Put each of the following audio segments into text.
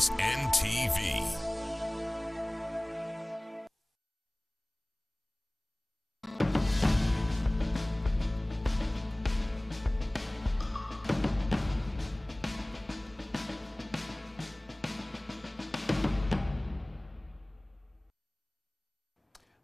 is NTV.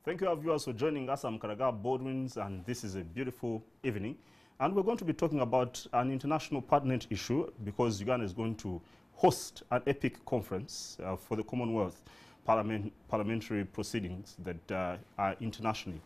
Thank you, our viewers, for joining us. I'm Karaga Baldwins, and this is a beautiful evening. And we're going to be talking about an international pertinent issue because Uganda is going to host an epic conference uh, for the Commonwealth parliament, parliamentary proceedings that uh, are internationally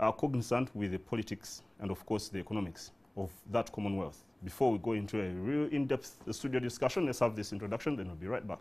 uh, cognizant with the politics and, of course, the economics of that Commonwealth. Before we go into a real in-depth studio discussion, let's have this introduction, then we'll be right back.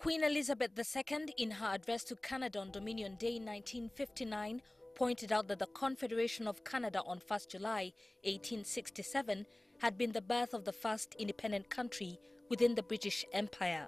Queen Elizabeth II, in her address to Canada on Dominion Day 1959, pointed out that the Confederation of Canada on 1st July 1867 had been the birth of the first independent country within the British Empire.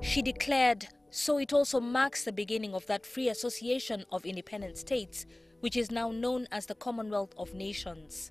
She declared, so it also marks the beginning of that free association of independent states, which is now known as the Commonwealth of Nations.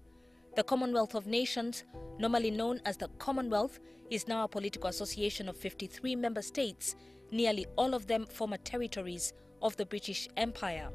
The Commonwealth of Nations, normally known as the Commonwealth, is now a political association of 53 member states, nearly all of them former territories of the British Empire.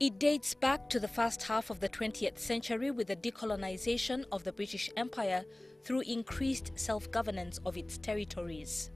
It dates back to the first half of the 20th century with the decolonization of the British Empire through increased self-governance of its territories.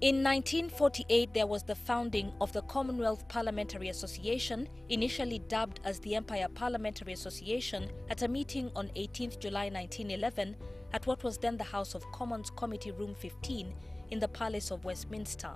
In 1948, there was the founding of the Commonwealth Parliamentary Association, initially dubbed as the Empire Parliamentary Association, at a meeting on 18 July 1911 at what was then the House of Commons Committee Room 15 in the Palace of Westminster.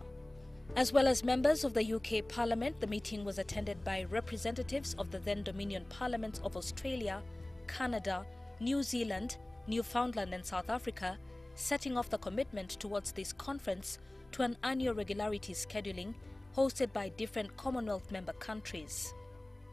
As well as members of the UK Parliament, the meeting was attended by representatives of the then Dominion Parliaments of Australia, Canada, New Zealand, Newfoundland, and South Africa, setting off the commitment towards this conference to an annual regularity scheduling hosted by different Commonwealth member countries.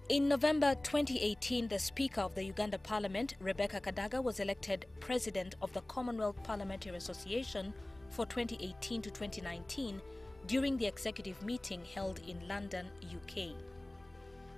In November 2018, the Speaker of the Uganda Parliament, Rebecca Kadaga, was elected President of the Commonwealth Parliamentary Association for 2018 to 2019 during the executive meeting held in London, UK.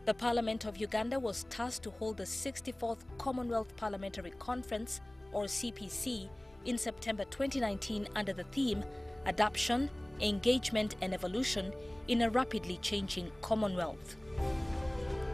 The Parliament of Uganda was tasked to hold the 64th Commonwealth Parliamentary Conference, or CPC, in September 2019 under the theme Adaptation, Engagement and Evolution in a Rapidly Changing Commonwealth.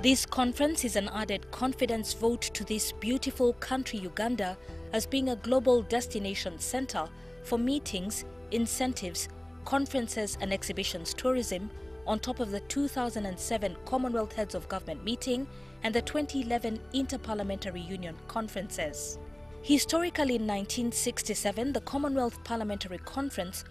This conference is an added confidence vote to this beautiful country, Uganda, as being a global destination center for meetings, incentives, conferences and exhibitions tourism on top of the 2007 Commonwealth Heads of Government meeting and the 2011 Interparliamentary Union conferences. Historically in 1967, the Commonwealth Parliamentary Conference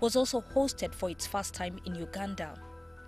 was also hosted for its first time in Uganda.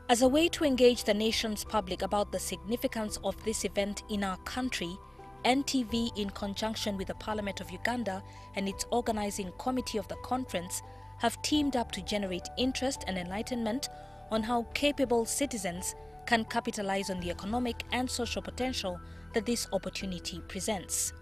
As a way to engage the nation's public about the significance of this event in our country, NTV, in conjunction with the Parliament of Uganda and its organizing committee of the conference, have teamed up to generate interest and enlightenment on how capable citizens can capitalize on the economic and social potential that this opportunity presents.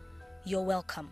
You're welcome.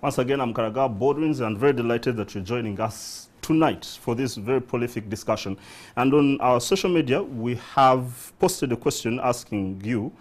Once again, I'm Karaga Baldwins and very delighted that you're joining us tonight for this very prolific discussion. And on our social media, we have posted a question asking you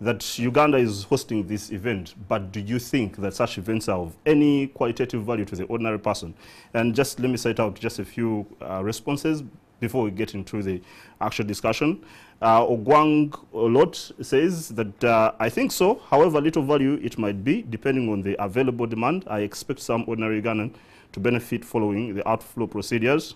that Uganda is hosting this event, but do you think that such events are of any qualitative value to the ordinary person? And just let me set out just a few uh, responses before we get into the actual discussion. Uh, Ogwang Olot says that uh, I think so, however little value it might be, depending on the available demand. I expect some ordinary Ugandan to benefit following the outflow procedures.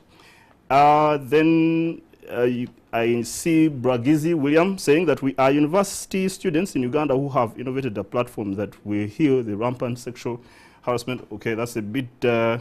Uh, then uh, you, I see Bragizi William saying that we are university students in Uganda who have innovated a platform that will heal the rampant sexual harassment. Okay, that's a bit uh,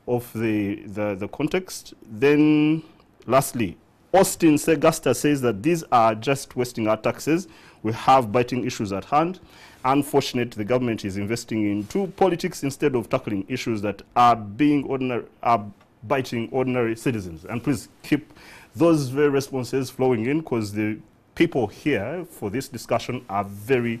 of the, the, the context. Then lastly, Austin Segasta says that these are just wasting our taxes. We have biting issues at hand. Unfortunate, the government is investing into politics instead of tackling issues that are being ordinary, are biting ordinary citizens. And please keep those very responses flowing in because the people here for this discussion are very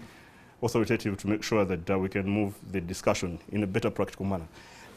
authoritative to make sure that uh, we can move the discussion in a better practical manner.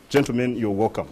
Gentlemen, you're welcome.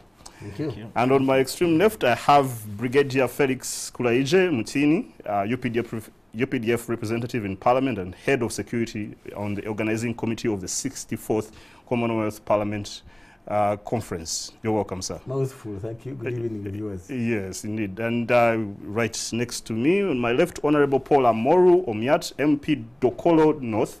Thank you. And on my extreme left, I have Brigadier Felix Kulayigye Mutini, uh, UPDF, UPDF representative in Parliament and head of security on the organizing committee of the 64th Commonwealth Parliament uh, conference. You're welcome, sir. Mouthful, thank you. Good evening, viewers. Yes, indeed. And uh, right next to me, on my left, Honorable Paul Amoru Omiat, MP Dokolo North,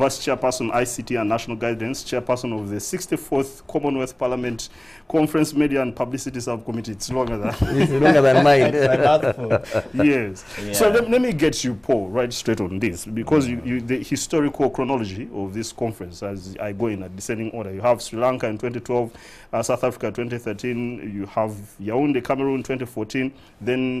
Vice Chairperson ICT and National Guidance, Chairperson of the 64th Commonwealth Parliament Conference Media and Publicity Subcommittee. It's longer than It's longer than mine. yes. Yeah. So let, let me get you, Paul, right straight on this, because you, you, the historical chronology of this conference, as I go in a descending order, you have Sri Lanka in 2012, uh, South Africa 2013, you have Yaoundé, Cameroon 2014, then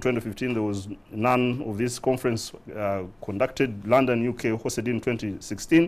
2015 there was none of this conference uh, conducted, London, UK hosted in 2016,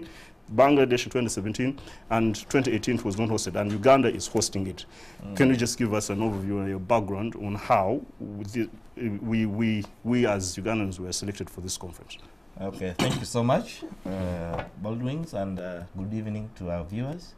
Bangladesh in 2017, and 2018 it was not hosted, and Uganda is hosting it. Can you just give us an overview of your background on how we, we, we as Ugandans were selected for this conference? Okay, thank you so much, uh, Baldwins, and uh, good evening to our viewers.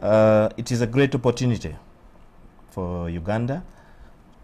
Uh, it is a great opportunity for Uganda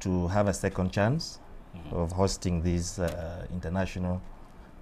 to have a second chance of hosting this uh, international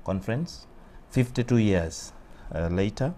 conference 52 years uh, later.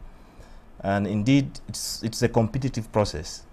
And indeed, it's, it's a competitive process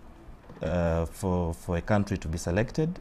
uh, for, for a country to be selected.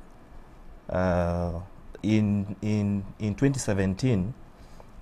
Uh, in, in, in 2017,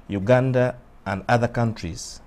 Uganda and other countries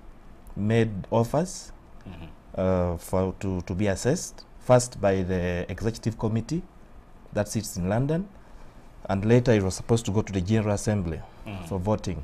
made offers uh, for to, to be assessed first by the executive committee that sits in London, and later it was supposed to go to the General Assembly for voting.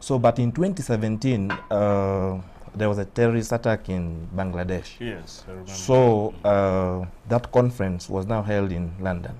So, but in 2017, uh, there was a terrorist attack in Bangladesh. Yes, I remember. So uh, that conference was now held in London.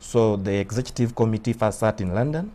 So the executive committee first sat in London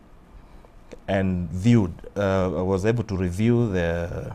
and viewed, uh, was able to review the,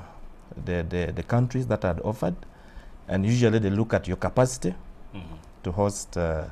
the, the, the countries that had offered. And usually they look at your capacity Mhm. to host uh,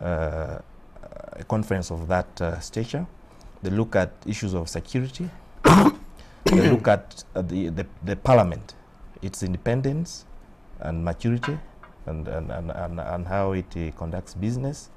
uh, a conference of that uh, stature. They look at issues of security. They look at uh, the, the, the parliament, its independence and maturity, and, and, and, and, and how it uh, conducts business,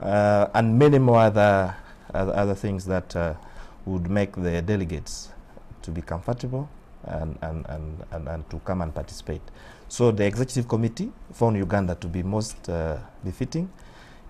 uh, and many more other, other, other things that uh, would make the delegates to be comfortable and, and, and, and, and to come and participate. So the executive committee found Uganda to be most uh, befitting,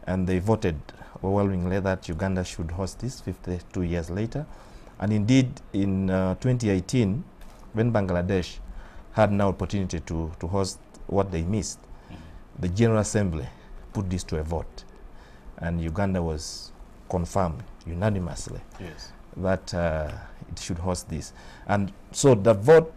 and they voted overwhelmingly that Uganda should host this 52 years later. And indeed, in uh, 2018, when Bangladesh had an opportunity to, to host what they missed, the General Assembly put this to a vote, and Uganda was confirmed unanimously Yes. that uh, it should host this. And so the vote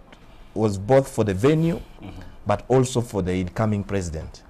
was both for the venue, but also for the incoming president.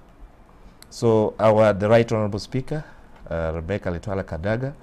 So our the Right Honourable Speaker, uh, Rebecca Alitwala Kadaga,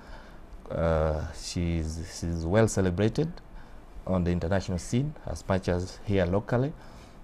uh, she's, she's well celebrated on the international scene as much as here locally.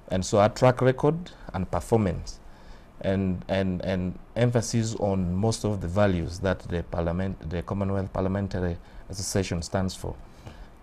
And so our track record and performance and, and, and emphasis on most of the values that the parliament, the Commonwealth Parliamentary Association stands for,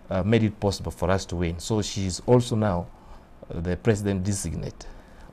uh, made it possible for us to win. So she's also now uh, the president designate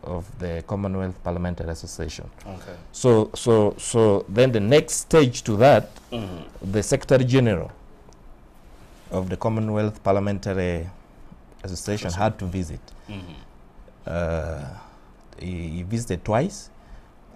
of the Commonwealth Parliamentary Association. Okay. So, so, so then the next stage to that, Mhm. the Secretary General of the Commonwealth Parliamentary Association had to visit. Mhm. Uh, he, he visited twice,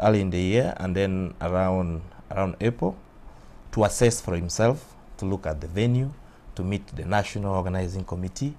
early in the year and then around around April, to assess for himself, to look at the venue, to meet the National Organizing Committee,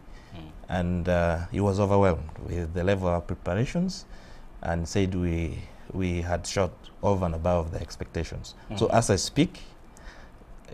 and uh, he was overwhelmed with the level of preparations, and said we we had shot over and above the expectations. So Mhm. as I speak,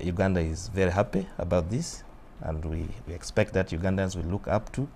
Uganda is very happy about this, and we, we expect that Ugandans will look up to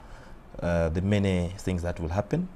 uh, the many things that will happen.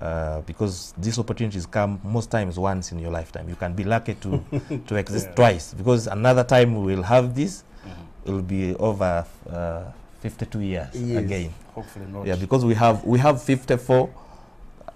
Uh, because these opportunities come most times once in your lifetime. You can be lucky to, to exist Yeah. twice because another time we will have this, Mhm. it will be over uh, 52 years Yes. again. Hopefully not. Yeah, because we have we have 54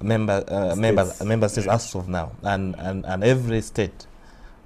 member uh, members States. member states as of now, and, and and every state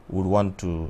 would want to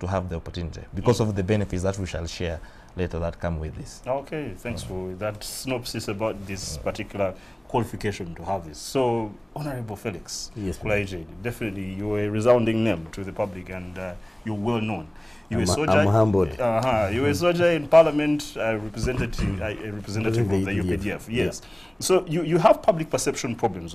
to have the opportunity because of the benefits that we shall share later that come with this. Okay, thanks for that synopsis about this particular qualification to have this. So, Honorable Felix Yes. Kulayigye, definitely you're a resounding name to the public and uh, you're well known. You're a I'm- soldier. I'm humbled. Uh-huh. You're a soldier in Parliament, uh, representative, uh, a representative of the UPDF. Yes. So you, you have public perception problems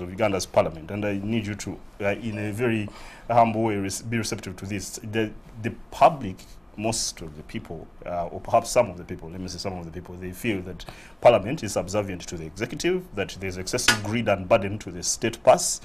of Uganda's Parliament, and I need you to, uh, in a very humble way, res- be receptive to this. The, the public most of the people, uh, or perhaps some of the people, let me say some of the people, they feel that Parliament is subservient to the executive, that there's excessive greed and burden to the state pass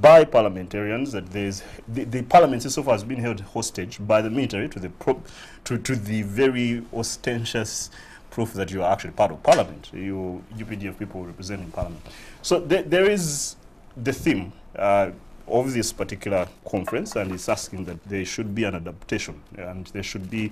by parliamentarians, that there's the, the Parliament far has been held hostage by the military to the pro, to, to the very ostentatious proof that you are actually part of Parliament. You UPDF people representing Parliament. So there, there is the theme. Uh, of this particular conference and is asking that there should be an adaptation and there should be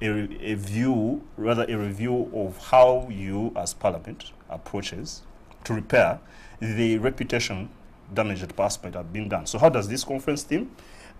a, a view, rather a review of how you as parliament approaches to repair the reputation damage that past might have been done. So how does this conference theme,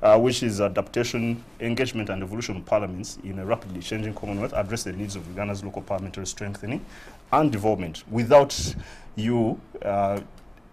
uh, which is adaptation, engagement and evolution of parliaments in a rapidly changing Commonwealth, address the needs of Uganda's local parliamentary strengthening and development without you uh,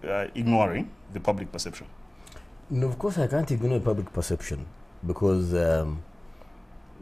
uh, ignoring the public perception? No, of course, I can't ignore public perception because um,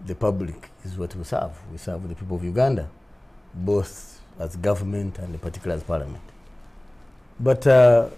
the public is what we serve. We serve the people of Uganda, both as government and in particular as parliament. But uh,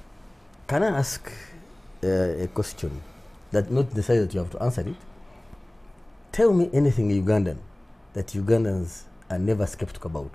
can I ask uh, a question that not necessarily that you have to answer it? Tell me anything Ugandan that Ugandans are never skeptical about.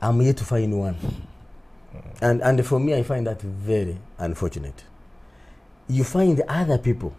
I'm here to find one. And, and for me, I find that very unfortunate you find other people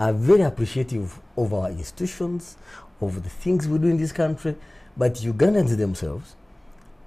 are very appreciative of our institutions, of the things we do in this country, but Ugandans themselves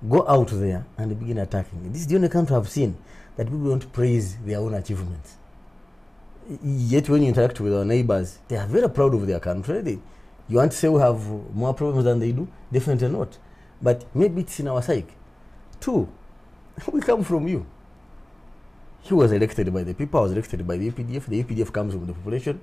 go out there and begin attacking. This is the only country I've seen that people don't praise their own achievements. Yet when you interact with our neighbors, they are very proud of their country. They, you want to say we have more problems than they do? Definitely not. But maybe it's in our psyche. Two, we come from you. He was elected by the people, I was elected by the UPDF. The UPDF comes from the population.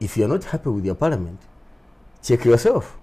If you're not happy with your parliament, check yourself.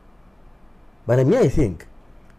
But I mean, I think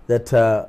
that uh,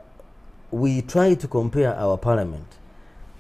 we try to compare our parliament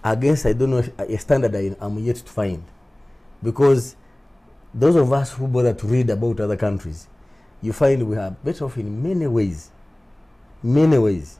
against, I don't know, a standard I'm yet to find. Because those of us who bother to read about other countries, you find we are better off in many ways, many ways,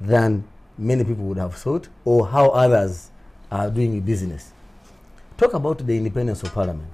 than many people would have thought, or how others are doing business. Talk about the independence of parliament.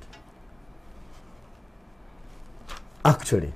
Actually,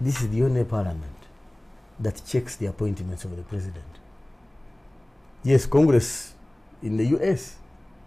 this is the only parliament that checks the appointments of the president. Yes, Congress in the US,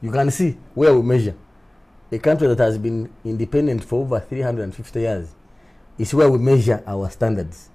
you can see where we measure. A country that has been independent for over 350 years is where we measure our standards.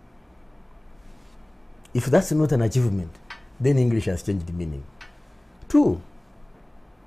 If that's not an achievement, then English has changed the meaning. Two,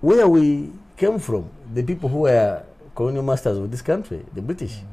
where we came from, the people who were colonial masters of this country, the British, mm.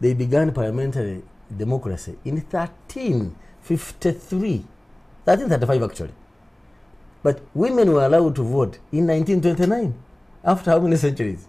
they began parliamentary democracy in 1353, 1335 actually. But women were allowed to vote in 1929, after how many centuries?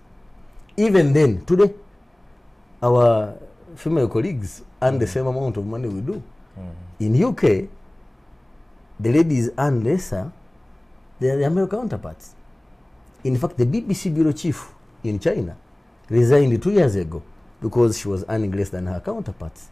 Even then, today, our female colleagues earn the mm. same amount of money we do. Mm. In UK, the ladies earn lesser than their male counterparts. In fact, the BBC bureau chief in China resigned two years ago because she was earning less than her counterparts.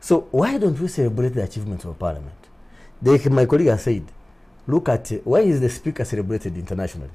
So why don't we celebrate the achievements of Parliament? Like my colleague has said, look at why is the Speaker celebrated internationally?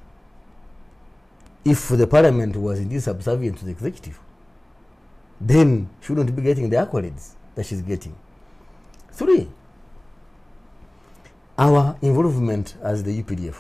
If the Parliament was indeed subservient to the executive, then she wouldn't be getting the accolades that she's getting. Three, our involvement as the UPDF.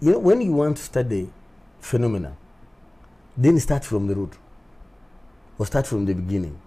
You know, when you want to study phenomena, then start from the root or start from the beginning.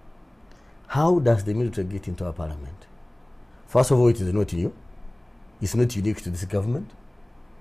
How does the military get into our parliament? First of all, it is not new. It's not unique to this government.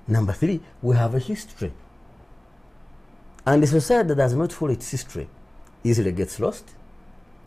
Number three, we have a history. And a society that does not follow its history easily gets lost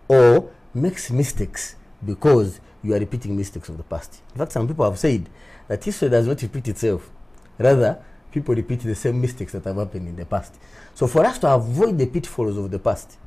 or makes mistakes because you are repeating mistakes of the past. In fact, some people have said that history does not repeat itself. Rather, people repeat the same mistakes that have happened in the past. So, for us to avoid the pitfalls of the past,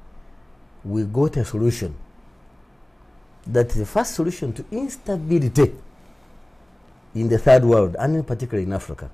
we got a solution that the first solution to instability in the third world, and in particular in Africa,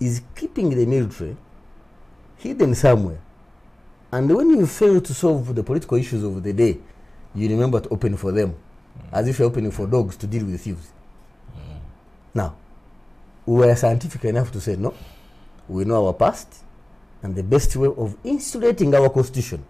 is keeping the military hidden somewhere. And when you fail to solve the political issues of the day, you remember to open for them, mm. as if you're opening for dogs to deal with thieves. Mm. Now, we are scientific enough to say no. We know our past, and the best way of insulating our constitution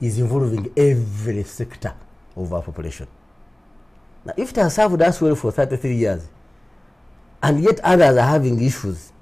is involving every sector of our population. Now, if it has served us well for 33 years, and yet others are having issues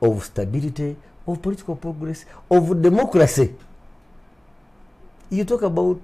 of stability, of political progress, of democracy, you talk about,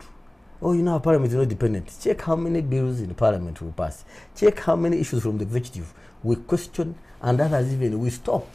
oh, you know, our parliament is not dependent. Check how many bills in the parliament we pass. Check how many issues from the executive we question, and others even we stop.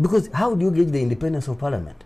Because how do you gauge the independence of parliament?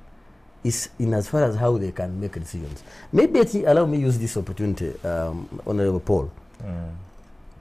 Is in as far as how they can make decisions. Maybe allow me use this opportunity, um, Honorable Paul,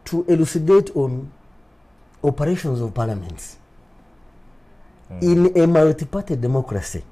to elucidate on operations of parliaments. In a multi-party democracy,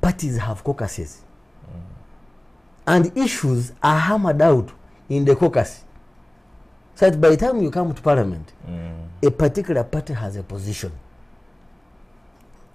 parties have caucuses, and issues are hammered out in the caucus. So that by the time you come to parliament, mm. a particular party has a position.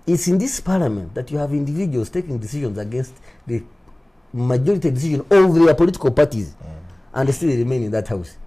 It's in this parliament that you have individuals taking decisions against the majority decision of their political parties, mm. and they still remain in that house.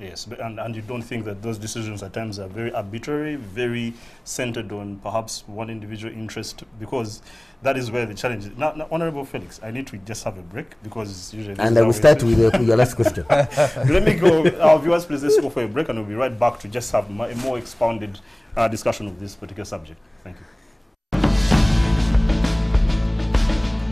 Yes, but, and, and you don't think that those decisions at times are very arbitrary, very centered on perhaps one individual interest, because that is where the challenge is. Now, now Honorable Felix, I need to just have a break because usually. And I will start with uh, your last question. Let me go. Our viewers, please let's go for a break, and we'll be right back to just have a more expounded uh, discussion of this particular subject. Thank you.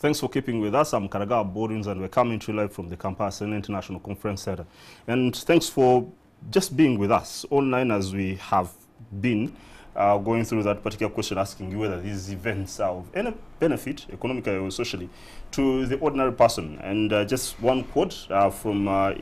Thanks for keeping with us. I'm Karagawa Boardings, and we're coming to you live from the Kampala International Conference Center. And thanks for just being with us online as we have been uh, going through that particular question, asking you whether these events are of any benefit, economically or socially, to the ordinary person. And uh, just one quote uh, from uh,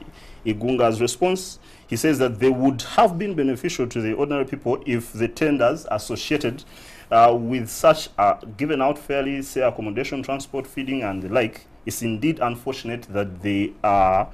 Igunga's response. He says that they would have been beneficial to the ordinary people if the tenders associated uh, with such uh, given out fairly, say accommodation, transport, feeding, and the like, it's indeed unfortunate that they are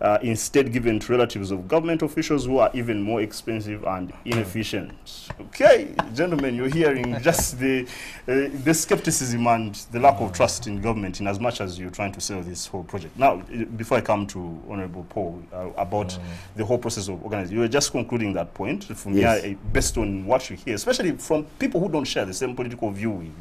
uh, instead given to relatives of government officials who are even more expensive and inefficient. Okay, gentlemen, you're hearing just the uh, the skepticism and the lack of trust in government in as much as you're trying to sell this whole project. Now, uh, before I come to Honorable Paul uh, about the whole process of organizing, you were just concluding that point from Yes. uh, based on what you hear, especially from people who don't share the same political view with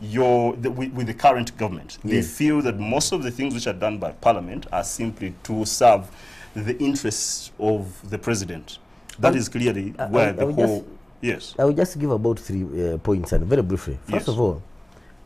your the, with, with the current government. They feel that most of the things which are done by Parliament are simply to serve the interests of the president. That I- is clearly I- where I- I the would whole just- yes. I will just give about three uh, points and very briefly. First Yes. of all,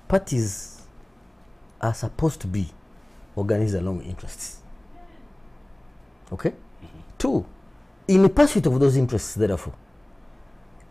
parties are supposed to be organized along interests. Okay? Two, in pursuit of those interests, therefore,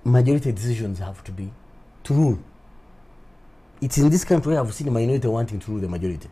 majority decisions have to be to rule. It's in this country I've seen a minority wanting to rule the majority.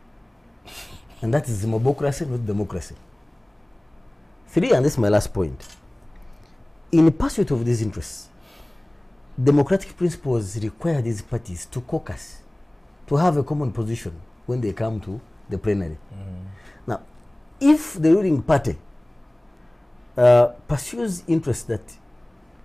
and that is democracy, not democracy. Three, and this is my last point. In pursuit of these interests, democratic principles require these parties to caucus, to have a common position when they come to the plenary. Now, if the ruling party uh, pursues interests that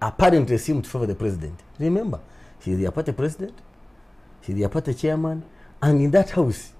apparently seem to favor the president, remember, he's the party president, he's the chairman, and in that house,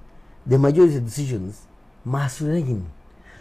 the majority of decisions must reign.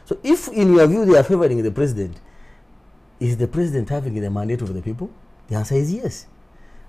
So, if in your view they are favoring the president, is the president having the mandate of the people? The answer is yes.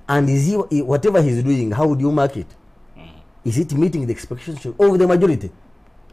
And is he whatever he's doing? How would you mark it? Is it meeting the expectations of the majority,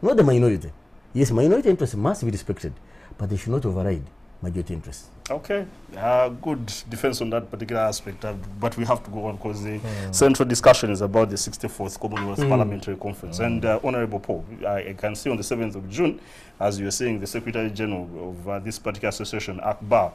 not the minority? Yes, minority interests must be respected, but they should not override majority interests. Okay, uh, good defense on that particular aspect, uh, but we have to go on because the central discussion is about the 64th Commonwealth Parliamentary Conference. And uh, Honorable Paul, I, I can see on the 7th of June, as you were saying, the Secretary General of uh, this particular association, Akbar,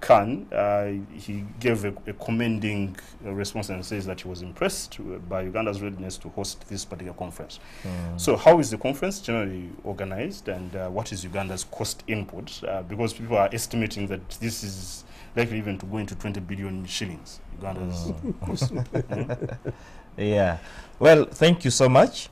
Khan, uh, he gave a, a commending uh, response and says that he was impressed uh, by Uganda's readiness to host this particular conference. Mm. So how is the conference generally organized and uh, what is Uganda's cost input? Uh, because people are estimating that this is likely even to go into 20 billion shillings, Uganda's cost. Mm. Yeah. Well, thank you so much.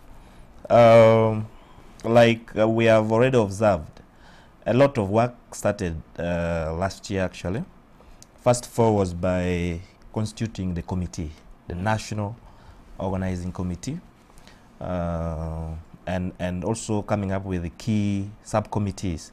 Um, like uh, we have already observed, a lot of work started uh, last year actually. First of was by constituting the committee, the National Organizing Committee, uh, and, and also coming up with the key subcommittees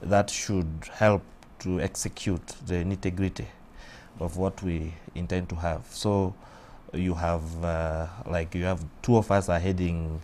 that should help to execute the nitty gritty of what we intend to have. So you have uh, like you have two of us are heading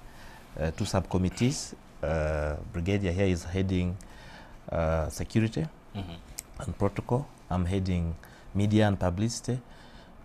uh, two subcommittees. Uh, Brigadier here is heading uh, security Mhm. and protocol. I'm heading media and publicity.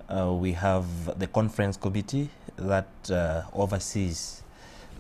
Uh, we have the conference committee that uh, oversees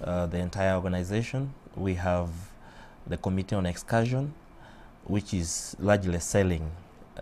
uh, the entire organization. We have the committee on excursion, which is largely selling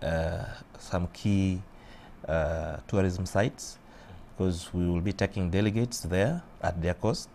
uh, some key uh, tourism sites because we will be taking delegates there at their cost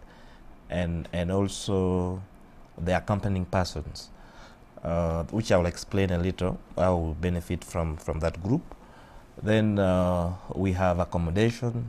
and, and also the accompanying persons uh, which I will explain a little. I will benefit from from that group. Then uh, we have accommodation,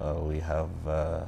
uh, we have uh,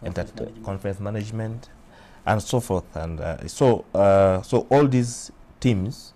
Conference management. conference management, and so forth. And uh, so uh, so all these teams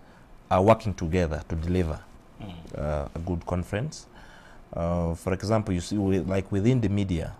are working together to deliver Mm. uh, a good conference. Uh, for example, you see, like within the media,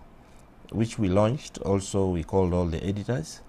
which we launched, also we called all the editors.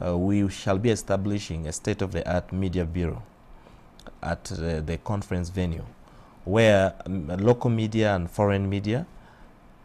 Uh, we shall be establishing a state-of-the-art media bureau at uh, the conference venue, where um, local media and foreign media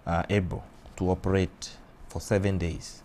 are able to operate for seven days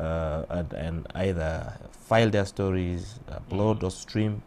uh, and, and either file their stories, upload Mhm. or stream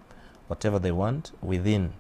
whatever they want within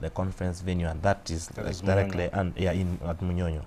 the conference venue, and that is, That like is directly Munyonyo. and yeah in at Munyonyo.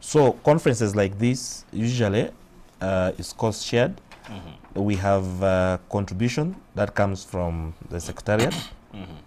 So conferences like this usually uh, is cost shared. Mhm. We have uh, contribution that comes from the secretariat. Mhm.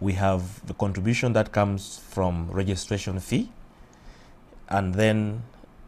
We have the contribution that comes from registration fee, and then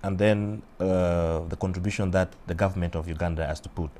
and then uh, the contribution that the government of Uganda has to put.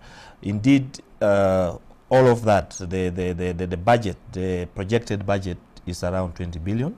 Indeed, uh, all of that, the, the, the, the, the budget, the projected budget is around 20 billion.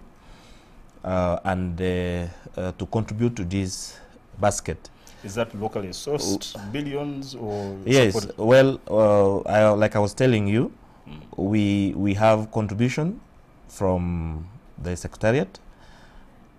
Uh, and uh, uh, to contribute to this basket, Is that locally sourced billions or Yes, supported? well, uh, I, like I was telling you, Mm. we we have contribution from the secretariat.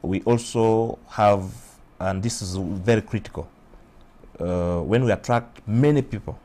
We also have, and this is very critical, uh, when we attract many people,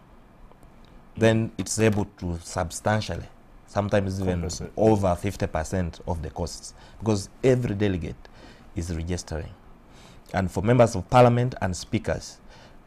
then it's able to substantially, sometimes even over 50% of the costs, because every delegate is registering. And for members of parliament and speakers,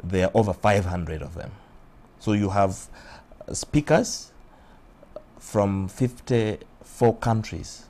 there are over 500 of them. So you have uh, speakers from 54 countries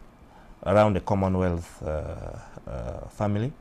around the Commonwealth uh, uh, family,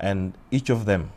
and each of them,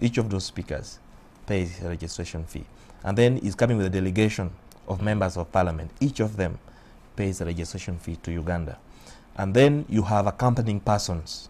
each of those speakers, pays a registration fee. And then is coming with a delegation of members of parliament. Each of them pays a registration fee to Uganda. And then you have accompanying persons,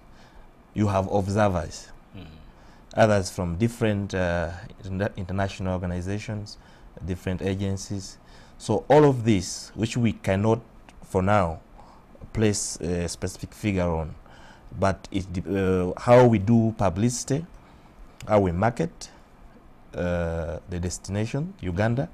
you have observers, Mhm. others from different uh, interna- international organizations, different agencies. So all of this, which we cannot for now place a specific figure on, but it de- uh, how we do publicity, how we market uh, the destination, Uganda,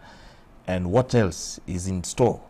and what else is in store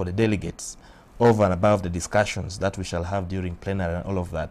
for the delegates over and above the discussions that we shall have during plenary and all of that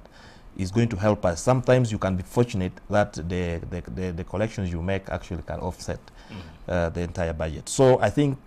is going to help us. Sometimes you can be fortunate that the, the, the, the collections you make actually can offset Mhm. uh, the entire budget. So I think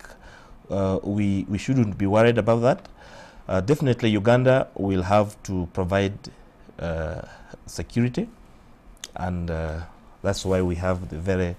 uh, we, we shouldn't be worried about that. Uh, definitely Uganda will have to provide uh, security and uh, that's why we have the very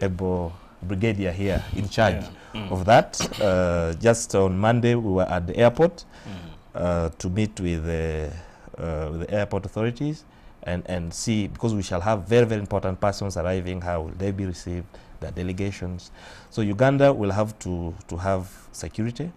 able brigadier here in charge Yeah. Mm. of that. Uh, just on Monday we were at the airport Mhm. uh, to meet with the, uh, with the airport authorities and, and see, because we shall have very, very important persons arriving, how will they be received, their delegations. So Uganda will have to, to have security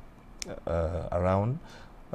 uh, around.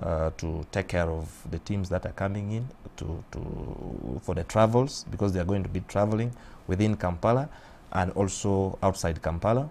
uh, to take care of the teams that are coming in to, to for the travels because they are going to be traveling within Kampala and also outside Kampala.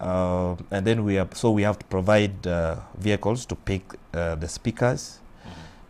Uh, and then we have so we have to provide uh, vehicles to pick uh, the speakers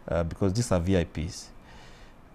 uh, because these are VIPs.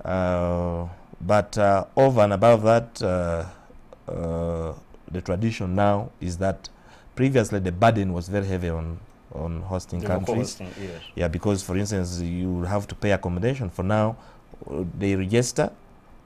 Uh, but uh, over and above that, uh, uh, the tradition now is that previously the burden was very heavy on on hosting The countries. co-hosting, yes. Yeah, because for instance, you have to pay accommodation. For now, they register,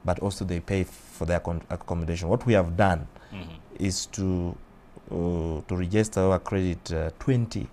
but also they pay for their accommodation. What we have done Mhm. is to to register or accredit uh, 20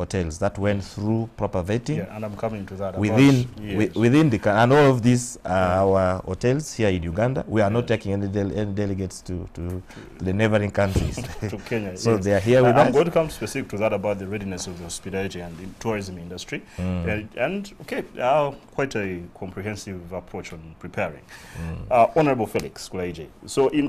hotels that went through proper vetting Yeah, and I'm coming to that. within yes. within the and all of these are our hotels here in Uganda. We are not taking any, del- any delegates to, to the neighboring countries. to Kenya. so yes. they are here Uh, with I'm us. going to come specific to that about the readiness of the hospitality and the tourism industry. Mm, And, and okay, uh, quite a comprehensive approach on preparing. mm. Uh, Honorable Felix Kulayigye. So in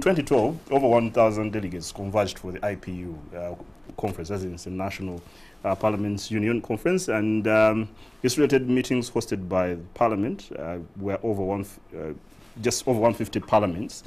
2012, over 1,000 delegates converged for the IPU uh, conference, as in the National uh, Parliaments Union Conference, and um, its related meetings hosted by Parliament uh, were over one, f- uh, just over 150 parliaments.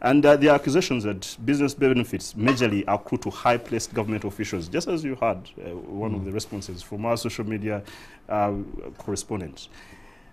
And uh, the accusations that business benefits majorly accrue to high-placed government officials, just as you heard uh, one of the responses from our social media uh, correspondent.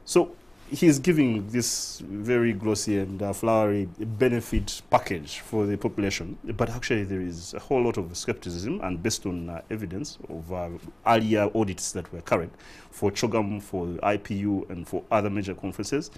So he's giving this very glossy and uh, flowery benefit package for the population, but actually there is a whole lot of skepticism, and based on uh, evidence of uh, earlier audits that were carried for CHOGM, for IPU, and for other major conferences,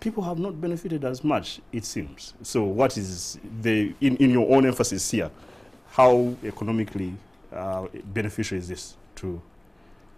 people have not benefited as much, it seems. So, what is the, in, in your own emphasis here, how economically uh, beneficial is this to,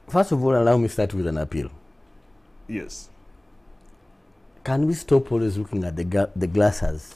First of all, allow me start with an appeal. yes? Can we stop always looking at the, ga- the glass as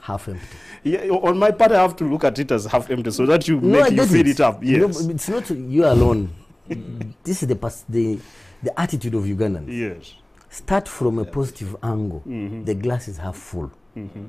half empty? Yeah, on my part, I have to look at it as half empty so that you No, make you fill it. it up. Yes. but it's not you alone. this is the, the the attitude of Ugandans. yes. Start from a positive angle. Mhm. The glass is half full. Mhm.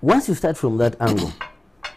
Once you start from that angle,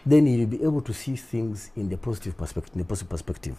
then you'll be able to see things in the positive perspective. In the positive perspective.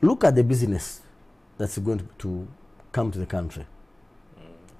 Look at the business that's going to come to the country.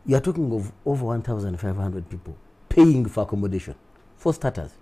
You are talking of over 1,500 people paying for accommodation, for starters.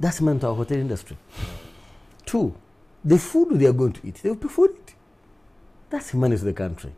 That's meant to our hotel industry. Two, the food they are going to eat, they will pay for it. That's money to the country.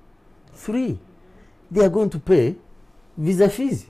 Three, they are going to pay visa fees,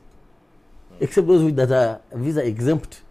except those that are visa exempt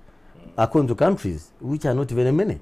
according to countries which are not very many.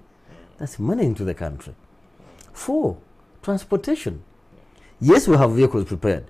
That's money into the country. Four, transportation. Yes, we have vehicles prepared,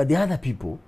but the other people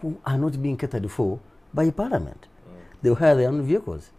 who are not being catered for by parliament, they will hire their own vehicles.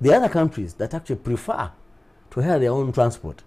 The other countries that actually prefer to hire their own transport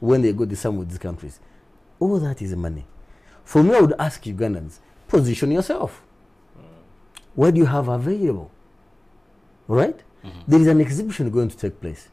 when they go to some of these countries, all that is money. For me, I would ask Ugandans, position yourself. What do you have available? Right? There is an exhibition going to take place.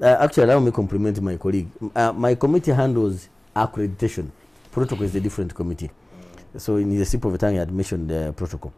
Uh, actually, allow me to compliment my colleague. Uh, my committee handles accreditation. Protocol is a different committee. So in the slip of tongue, I had mentioned the protocol.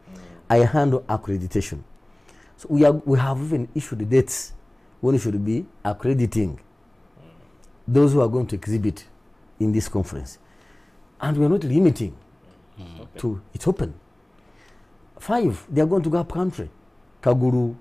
I handle accreditation. So we, are, we have even issued dates when we should be accrediting those who are going to exhibit in this conference. And we are not limiting to it's open. Five, they are going to go up country. Kaguru,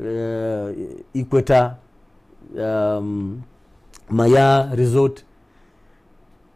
uh, Equator, um, Maya Resort.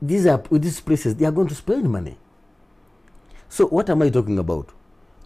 These are these places, they are going to spend money. So what am I talking about?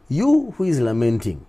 You who is lamenting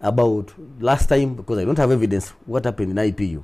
about last time, because I don't have evidence what happened in IPU,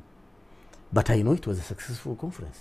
but I know it was a successful conference.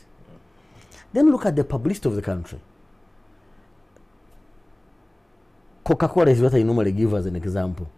Then look at the publicity of the country. Coca-Cola is what I normally give as an example.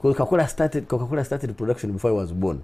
Coca-Cola started Coca-Cola started production before I was born.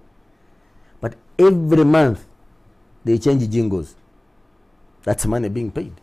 But every month they change jingles. That's money being paid.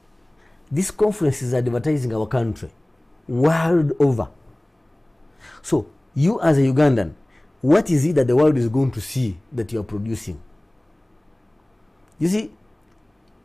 This conference is advertising our country world over. So you as a Ugandan, what is it that the world is going to see that you are producing? You see,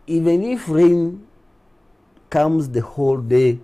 even if rain comes the whole day,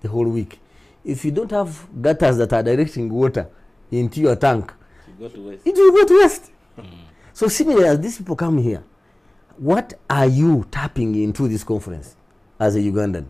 the whole week, if you don't have gutters that are directing water into your tank, it will go to waste. So similarly, as these people come here, what are you tapping into this conference as a Ugandan?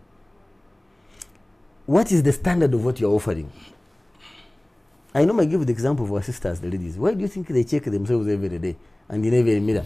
What is the standard of what you're offering? I know I give the example of our sisters, the ladies. Why do you think they check themselves every day and in every mirror?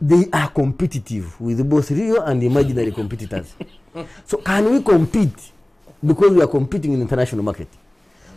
They are competitive with both real and imaginary competitors. so can we compete because we are competing in the international market?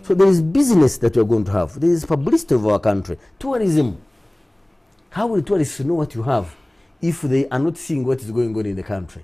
So there is business that we are going to have. There is publicity of our country. Tourism. How will tourists know what you have if they are not seeing what is going on in the country?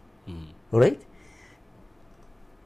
All right?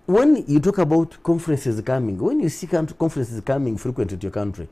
When you talk about conferences coming, when you see conferences coming frequently to your country,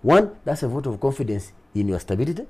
one, that's a vote of confidence in your stability.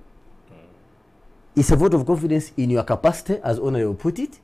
It's a vote of confidence in your capacity, as owner you put it.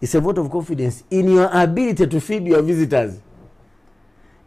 It's a vote of confidence in your ability to feed your visitors.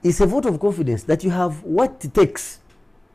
It's a vote of confidence that you have what it takes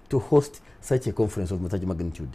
to host such a conference of such magnitude.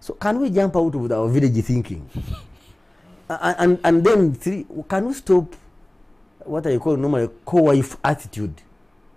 So can we jump out of our village thinking? And, and then three, can we stop what I call normally co-wife attitude?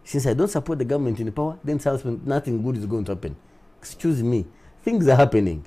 Since I don't support the government in power, then husband, nothing good is going to happen. Excuse me, things are happening.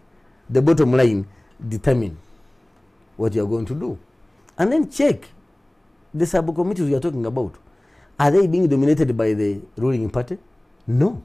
The bottom line determine what you are going to do. And then check the subcommittees we are talking about. Are they being dominated by the ruling party? No.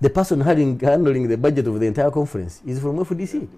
The person handling, handling the budget of the entire conference is from FDC.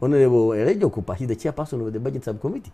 Honorable Elijah Okupa, he's the chairperson of the budget subcommittee.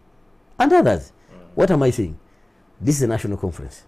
And others. What am I saying? This is a national conference.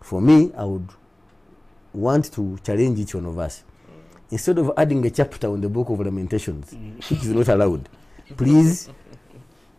For me, I would want to challenge each one of us. Instead of adding a chapter on the book of Lamentations, which is not allowed, please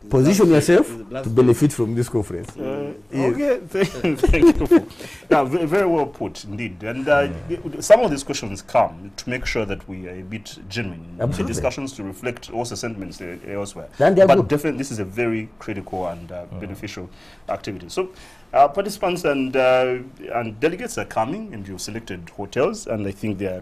position yourself to benefit from this conference. Uh, Yes. Okay, thank, thank you. For, yeah, very, very well put indeed. And uh, some of these questions come to make sure that we are a bit genuine in the discussions to reflect also sentiments uh, elsewhere. Then they are but good. definitely, this is a very critical and uh, beneficial activity. So, uh, participants and uh, and delegates are coming, and you've selected hotels, and I think they are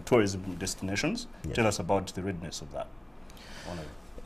tourism destinations. Yes. Tell us about the readiness of that.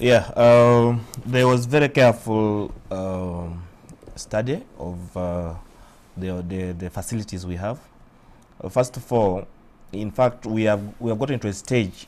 Yeah, um, there was very careful um, study of uh, the, the the facilities we have. Uh, first of all, in fact, we have we have gotten to a stage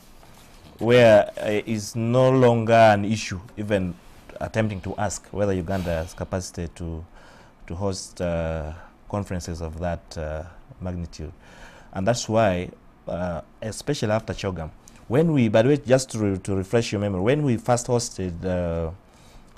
where uh, it's no longer an issue, even attempting to ask whether Uganda has capacity to to host uh, conferences of that uh, magnitude, and that's why, uh, especially after CHOGM, when we, by the way, just to, re- to refresh your memory, when we first hosted uh,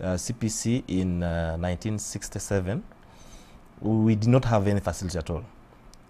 uh, CPC in uh, 1967, we did not have any facility at all.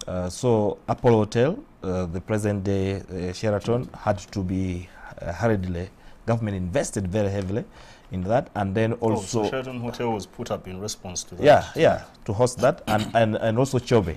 Uh, so Apollo Hotel, uh, the present day uh, Sheraton, had to be uh, hurriedly, government invested very heavily in that, and then Oh, also so Sheraton Hotel was put up in response to that. yeah, yeah, to host that, and, and, and also Chobe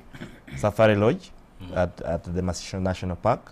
Safari Lodge at, at the Murchison National Park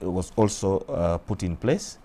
was also uh, put in place,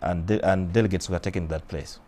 and de- and delegates were taken to that place.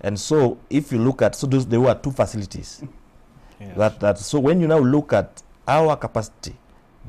And so, if you look at, so those, there were two facilities. Yes. That, that so when you now look at our capacity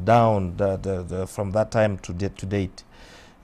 down the, the, the, from that time to date, to date,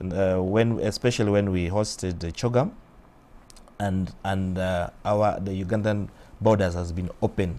uh, when especially when we hosted the CHOGM, and and uh, our the Ugandan borders has been open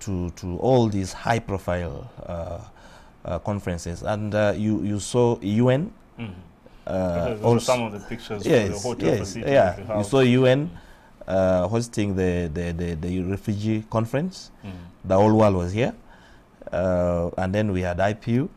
to to all these high profile uh, conferences, and uh, you you saw UN. Mhm. Uh, also some of the pictures yes, the hotel yes, yeah. that You saw UN uh, hosting the, the, the, the refugee conference. Mhm. The whole world was here. Uh, and then we had IPU.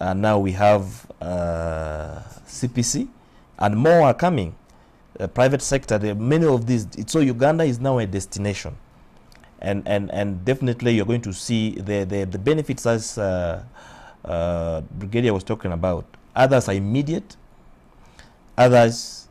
And now we have uh, CPC. And more are coming. The private sector, many of these. So Uganda is now a destination. And, and, and definitely you're going to see the, the, the benefits as uh, uh, Brigadier was talking about. Others are immediate, others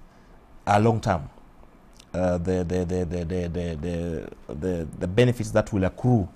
are long term. Uh, the, the, the, the, the, the, the, the, benefits that will accrue.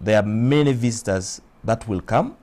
There are many visitors that will come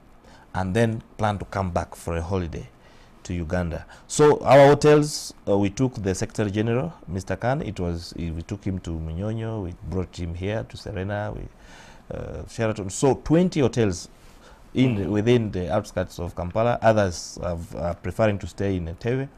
and then plan to come back for a holiday to Uganda. So our hotels, uh, we took the Secretary General, Mr. Khan. It was eh, we took him to Munyonyo. We brought him here to Serena. We uh, Sheraton. So 20 hotels in the, within the outskirts of Kampala. Others have, are preferring to stay in Entebbe,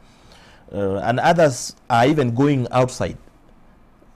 uh, and others are even going outside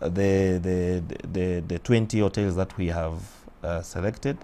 uh, the, the, the, the 20 hotels that we have uh, selected,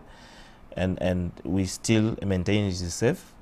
and, and we still maintain it is safe.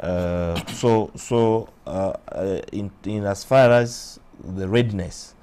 Uh, so, so uh, uh, in, in as far as the readiness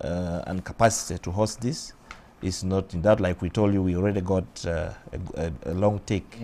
uh, and capacity to host this is not in doubt. Like we told you, we already got uh, a, a, a long take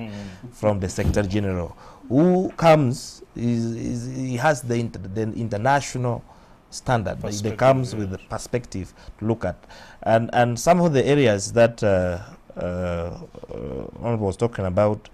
from the Secretary General, who comes is, is he has the, inter, the international standard. But he comes yeah. with the perspective to look at, and and some of the areas that uh, uh, uh, was talking about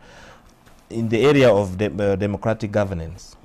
in the area of de- uh, democratic governance.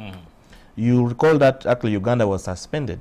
You recall that actually Uganda was suspended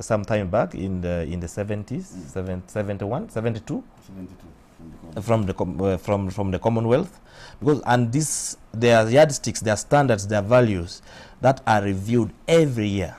some time back in the in the 70s, seven, 71, 72 72 from the com- uh, from from the Commonwealth, because and this their yardsticks, their standards, their values that are reviewed every year.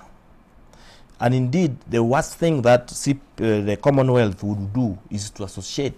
And indeed, the worst thing that CP, uh, the Commonwealth would do is to associate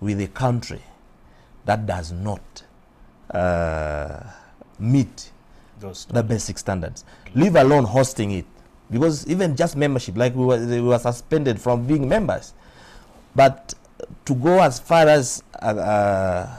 with a country that does not uh, meet Those the basic standards, leave alone hosting it. Because even just membership, like we were, we were suspended from being members. But to go as far as uh, uh,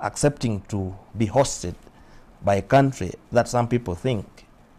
accepting to be hosted by a country that some people think,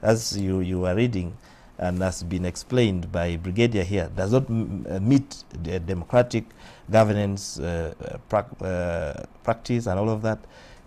as you, you are reading and has been explained by Brigadier here, does not m- uh, meet the democratic governance uh, uh, prac- uh, practice and all of that,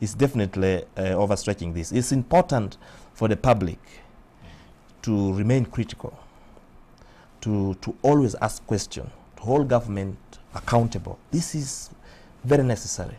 is definitely uh, overstretching this. It's important for the public to remain critical, to, to always ask questions, to hold government accountable. This is very necessary.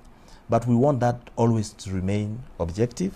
But we want that always to remain objective.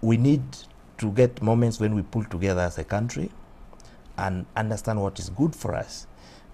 We need to get moments when we pull together as a country and understand what is good for us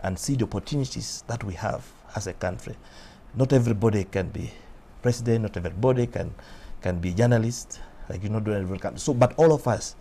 and see the opportunities that we have as a country. Not everybody can be president, not everybody can, can be journalist, like you know, do everybody can. So, but all of us,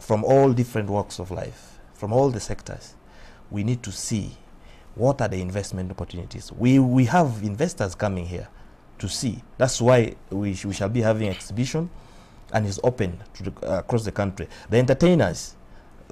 from all different walks of life, from all the sectors, we need to see what are the investment opportunities. We, we have investors coming here to see. That's why we, sh- we shall be having exhibition and is open to the, uh, across the country. The entertainers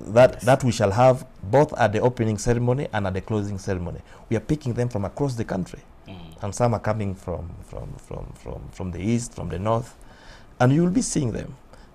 that, that we shall have both at the opening ceremony and at the closing ceremony. We are picking them from across the country. And some are coming from, from, from, from, from the east, from the north. And you will be seeing them.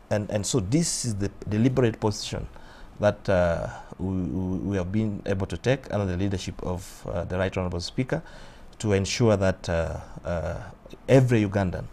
And, and so this is the deliberate position that uh, we, we have been able to take under the leadership of uh, the Right Honourable Speaker to ensure that uh, uh, every Ugandan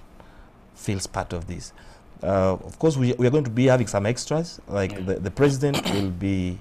feels part of this. Uh, of course, we, we are going to be having some extras, like Yeah. the, the president will be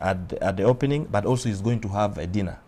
at, the- at the opening, but also is going to have a dinner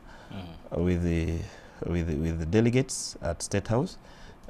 with the, with the, with the delegates at State House.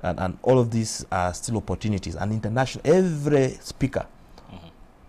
And, and all of these are still opportunities. And international, every speaker,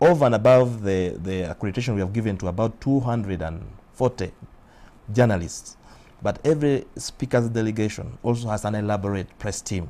over and above the, the accreditation we have given to about 240 journalists, but every speaker's delegation also has an elaborate press team.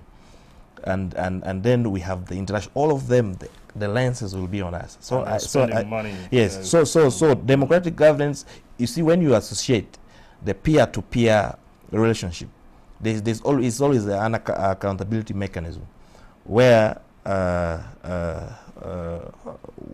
And, and, and then we have the international, all of them, the, the lenses will be on us. So, I, so I, money. Yes. So so so democratic governance. You see, when you associate the peer-to-peer relationship, there's there's always always an ac- accountability mechanism, where uh, uh, uh,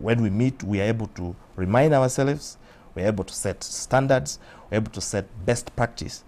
when we meet, we are able to remind ourselves, we're able to set standards, we're able to set best practice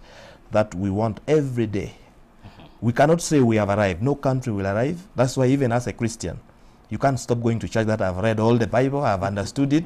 that we want every day. We cannot say we have arrived. No country will arrive. That's why even as a Christian, you can't stop going to church that I've read all the Bible, I've understood it,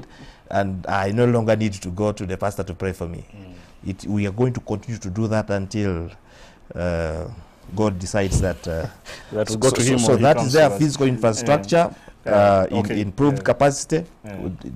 and I no longer need to go to the pastor to pray for me. It, we are going to continue to do that until uh, God decides that. Uh, That will go so, to him so so that is their physical infrastructure. Uh, in, okay, improved capacity,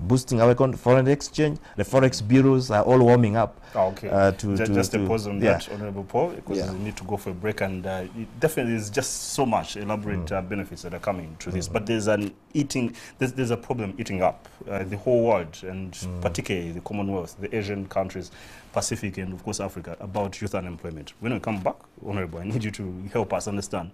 boosting our foreign exchange. The forex bureaus are all warming up Ah, okay. uh, to, Ju- to, just to a pause on that, Honorable Paul, because we need to go for a break, and uh, it definitely is just so much elaborate uh, benefits that are coming to this. But there's an eating, there's, there's a problem eating up uh, the whole world, and particularly the Commonwealth, the Asian countries, Pacific, and of course Africa, about youth unemployment. When we come back, Honorable, I need you to help us understand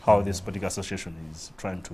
how this particular association is trying to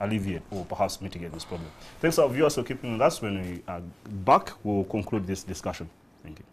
alleviate or perhaps mitigate this problem. Thanks our viewers for keeping with us. When we are back, we'll conclude this discussion. Thank you.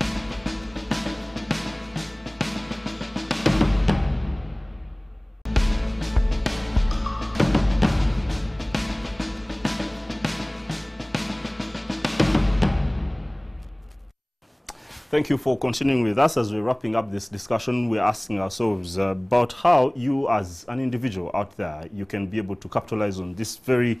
Thank you for continuing with us. As we're wrapping up this discussion, we're asking ourselves uh, about how you, as an individual out there, you can be able to capitalize on this very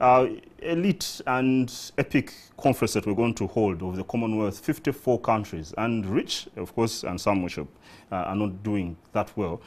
uh, elite and epic conference that we're going to hold of the Commonwealth, 54 countries, and rich, of course, and some which uh, are not doing that well.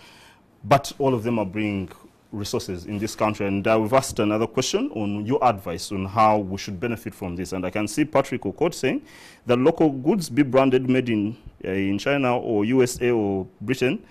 But all of them are bringing resources in this country. And uh, we've asked another question on your advice on how we should benefit from this. And I can see Patrick Okot saying that local goods be branded made in, uh, in China or USA or Britain,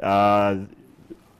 uh,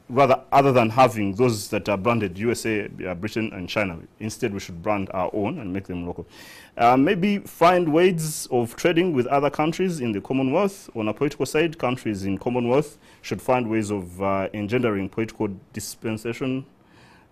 rather other than having those that are branded USA, uh, Britain and China. Instead, we should brand our own and make them local. Uh, maybe find ways of trading with other countries in the Commonwealth. On a political side, countries in Commonwealth should find ways of uh, engendering political dispensation.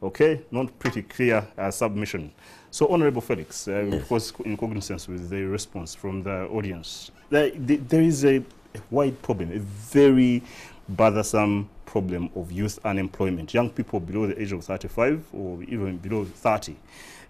Okay, not pretty clear uh, submission. So, Honorable Felix, uh, of course, in cognizance with the response from the audience, there, there is a wide problem, a very bothersome problem of youth unemployment. Young people below the age of 35 or even below 30.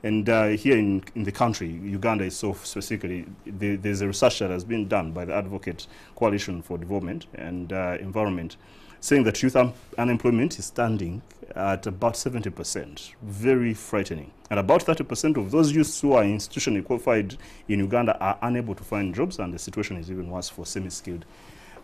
And uh, here in, in the country, Uganda so specifically, the, there's a research that has been done by the Advocate Coalition for Development and uh, Environment saying that youth un unemployment is standing at about 70%, very frightening. And about 30% of those youths who are institutionally qualified in Uganda are unable to find jobs, and the situation is even worse for semi-skilled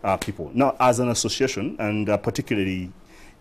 uh, people. Now, as an association, and uh, particularly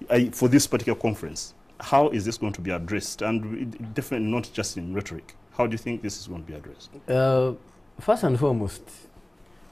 uh, for this particular conference, how is this going to be addressed? And definitely not just in rhetoric. How do you think this is going to be addressed? Uh, first and foremost,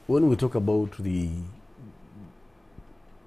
when we talk about the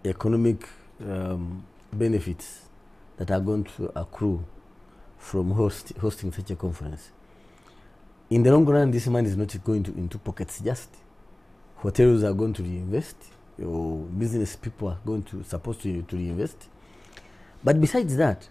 economic um, benefits that are going to accrue from host, hosting such a conference, in the long run, this money is not going to into pockets just. Hotels are going to reinvest, or business people are going to supposed to, to reinvest. But besides that,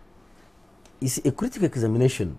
it's a critical examination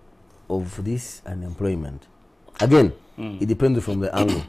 of this unemployment. Again, Mm. it depends from the angle.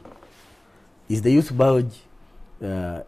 Is the youth bulge uh,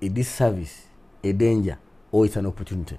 a disservice, a danger, or it's an opportunity?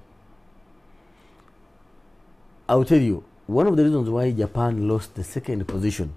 I'll tell you, one of the reasons why Japan lost the second position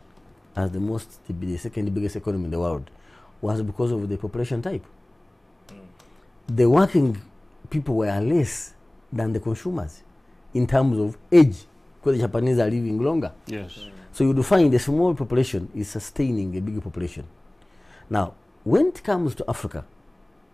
as the most, the second biggest economy in the world was because of the population type. The working people were less than the consumers in terms of age, because the Japanese are living longer. Yes. So you would find a small population is sustaining a big population. Now, when it comes to Africa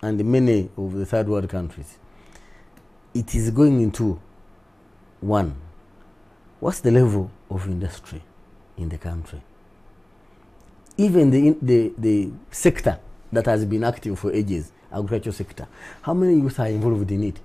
and many of the third world countries, it is going into one, what's the level of industry in the country? Even the, the, the sector that has been active for ages, agriculture sector, how many youth are involved in it?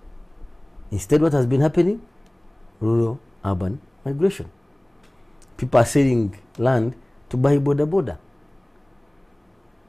Instead, what has been happening? Rural urban migration people are selling land to buy border border.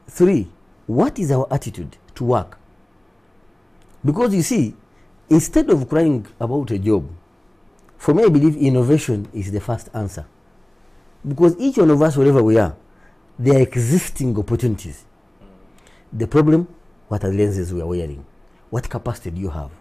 Three, what is our attitude to work? Because you see, instead of crying about a job, for me, I believe innovation is the first answer. Because each one of us, wherever we are, there are existing opportunities. The problem, what are the lenses we are wearing? What capacity do you have?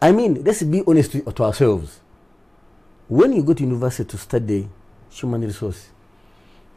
I mean, let's be honest to, to ourselves. When you go to university to study human resource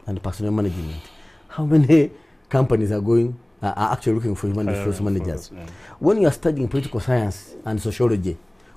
and personnel management, how many companies are going are are actually looking for human resource managers? yeah. When you are studying political science and sociology,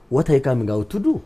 what are you coming out to do?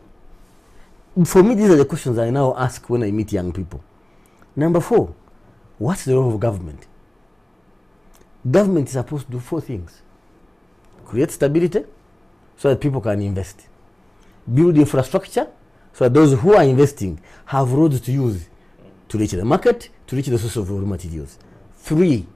For me, these are the questions I now ask when I meet young people. Number four, what's the role of government? Government is supposed to do four things create stability so that people can invest, build infrastructure so that those who are investing have roads to use to reach the market, to reach the source of raw materials. Three,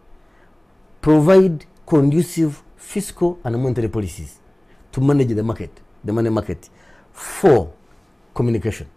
provide conducive fiscal and monetary policies to manage the market, the money market. Four, communication.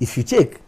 If you check,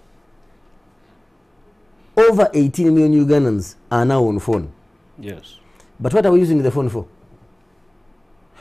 over 18 million Ugandans are now on phone. Yes. But what are we using the phone for?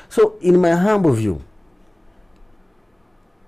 So, in my humble view,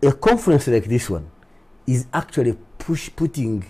a conference like this one is actually push putting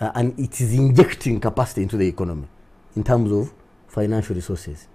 uh, and it is injecting capacity into the economy in terms of financial resources.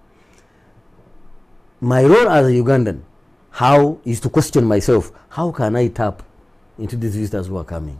My role as a Ugandan, how is to question myself, how can I tap into these visitors who are coming?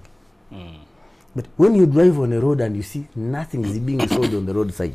But when you drive on a road and you see nothing is being sold on the roadside,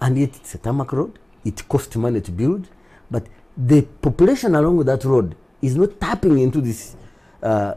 and yet it's a tarmac road. It costs money to build, but the population along that road is not tapping into this uh,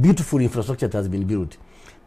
beautiful infrastructure that has been built.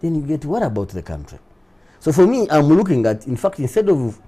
Then you get what about the country? So for me, I'm looking at, in fact, instead of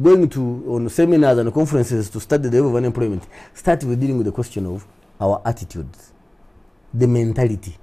going to on seminars and conferences to study the level of unemployment, start with dealing with the question of our attitudes, the mentality.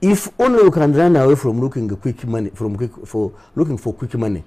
If only we can run away from looking quick money, from quick, for looking for quick money,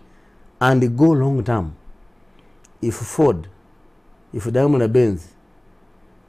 and go long term. If Ford, if Diamond Benz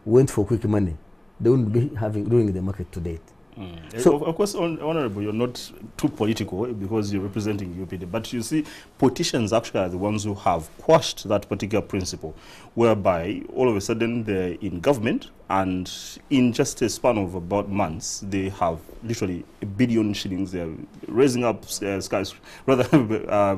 went for quick money, they wouldn't be having doing the market to date. Mm. So- of, course, hon- honorable, you're not too political because you're representing UPD, but you see, politicians actually are the ones who have quashed that particular principle, whereby all of a sudden they're in government and in just a span of about months, they have literally a billion shillings. They're raising up uh, skys, rather uh,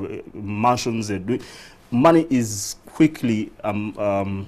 mansions. They're doing money is quickly um, um,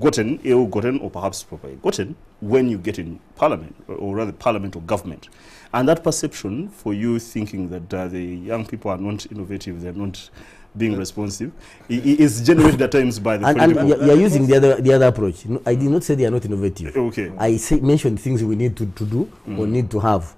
gotten, ill gotten, or perhaps properly gotten when you get in parliament, or- or rather parliament or government. And that perception for you thinking that uh, the young people are not innovative, they're not being responsive, i- i- is generated at times by the And, and you're, you're using the other, the other approach. No, I did not say they are not innovative. Okay. I say, mentioned things we need to, to do or Mm. need to have.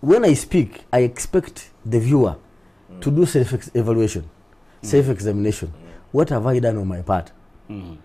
When I speak, I expect the viewer to do self evaluation, self examination. What have I done on my part? Mm.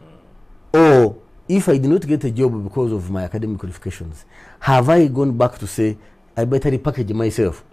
Or if I did not get a job because of my academic qualifications, have I gone back to say, I better repackage myself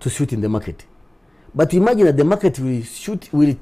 to suit in the market? But imagine that the market will shoot, will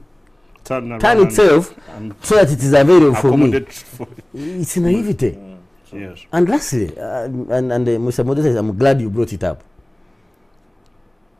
Turn, turn itself so that it is available for me. for It's naivety. yes. And lastly, uh, and, and uh, Mr. Moderator, I'm glad you brought it up.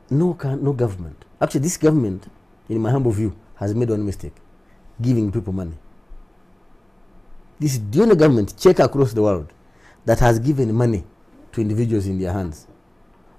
No, can, no government. Actually, this government, in my humble view, has made one mistake giving people money. This is the only government, check across the world, that has given money to individuals in their hands.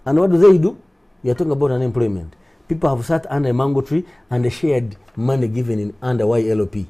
And what do they do? We are talking about unemployment. People have sat under a mango tree and shared money given in under YLOP.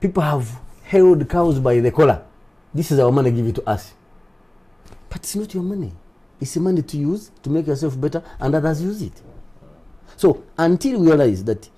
People have held cows by the collar. This is our money, give to us. But it's not your money. It's money to use to make yourself better, and others use it. So until we realize that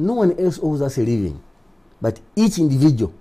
no one else owes us a living, but each individual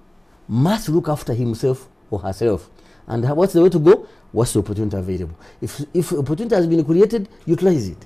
must look after himself or herself. And what's the way to go? What's the opportunity available? If, if opportunity has been created, utilize it.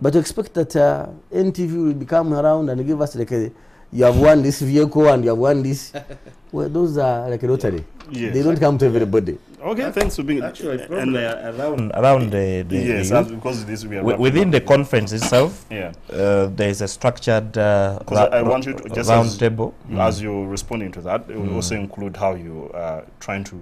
But to expect that uh, NTV will be come around and give us like a, you have won this vehicle and you have won this. well, those are like a lottery. Yes. They don't come to everybody. Okay, thanks for being Actually, and, probably around, around the, the, yes, the because this we are Wi- within the conference itself, yeah. uh, there is a structured uh, I, I want you to just round as, table. Mm. as you're responding to that, it will Mm. also include how you are trying to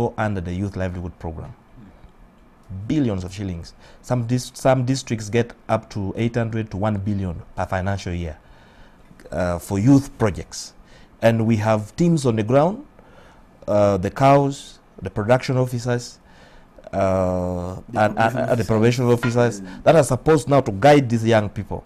go under the youth livelihood program. Billions of shillings. Some dis- some districts get up to 800 to 1 billion per financial year uh, for youth projects, and we have teams on the ground, uh, the cows, the production officers. Uh, and, and, and the probation officers that are supposed now to guide these young people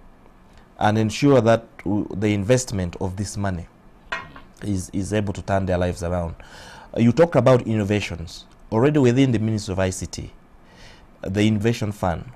and ensure that the investment of this money is, is able to turn their lives around. Uh, you talked about innovations. Already within the Ministry of ICT, uh, the Innovation Fund,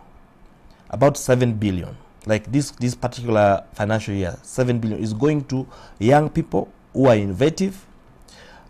about 7 billion, like this, this particular financial year, 7 billion is going to young people who are innovative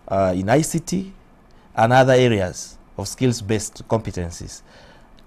uh, in ICT and other areas of skills-based competencies.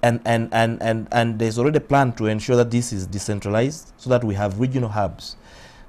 And, and, and, and, and there's already a plan to ensure that this is decentralized so that we have regional hubs.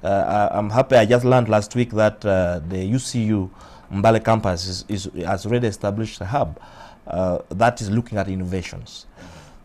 Uh, I'm happy I just learned last week that uh, the UCU Mbale campus is, is, has already established a hub uh, that is looking at innovations.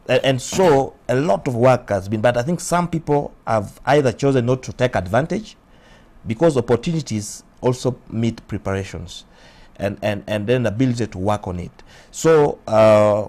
A- and so a lot of work has been, but I think some people have either chosen not to take advantage because opportunities also meet preparations and, and, and then ability to work on it. So, uh,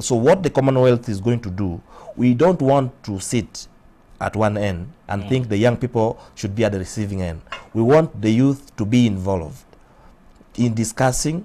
so what the Commonwealth is going to do, we don't want to sit at one end and think the young people should be at the receiving end. We want the youth to be involved in discussing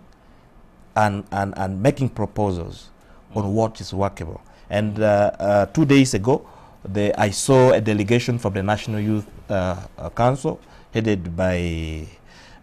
and, and, and making proposals on what is workable. And uh, uh, two days ago, the, I saw a delegation from the National Youth uh, Council headed by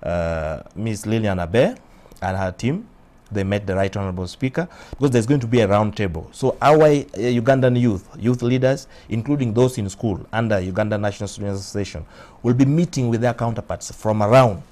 uh, Ms. Lillian Aber and her team. They met the Right Honorable Speaker because there's going to be a round table. So our uh, Ugandan youth, youth leaders, including those in school under Uganda National Student Association, will be meeting with their counterparts from around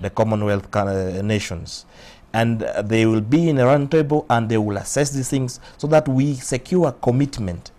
the Commonwealth uh, nations. And they will be in a round table and they will assess these things so that we secure commitment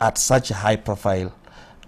at such high profile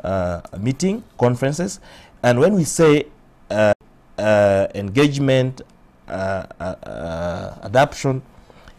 uh, meeting, conferences. And when we say uh, uh, engagement, uh, uh, adoption,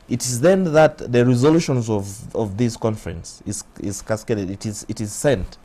it is then that the resolutions of, of this conference is, is cascaded, it is, it is sent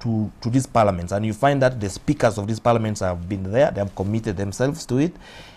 to, to these parliaments. And you find that the speakers of these parliaments have been there, they have committed themselves to it.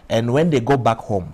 And when they go back home,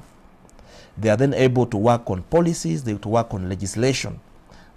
they are then able to work on policies, they to work on legislation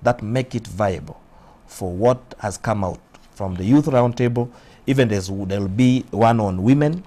that make it viable for what has come out from the youth roundtable. Even there's, there will be one on women,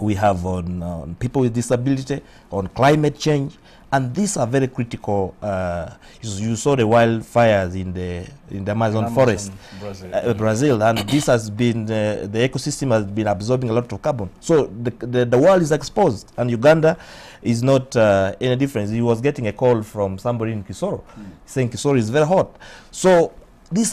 we have on, on people with disability, on climate change, and these are very critical. Uh, you, you saw the wildfires in the in the Amazon, Amazon, forest, Brazil. uh, Brazil, and this has been uh, the ecosystem has been absorbing a lot of carbon. So the, the the world is exposed, and Uganda is not uh, any difference. He was getting a call from somebody in Kisoro saying Kisoro is very hot. So these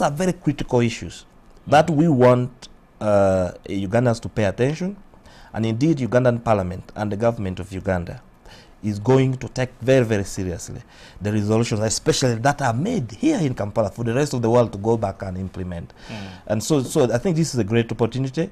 are very critical issues that we want uh, Ugandans to pay attention, and indeed Ugandan Parliament and the government of Uganda is going to take very very seriously the resolutions, especially that are made here in Kampala for the rest of the world to go back and implement. And so, so I think this is a great opportunity.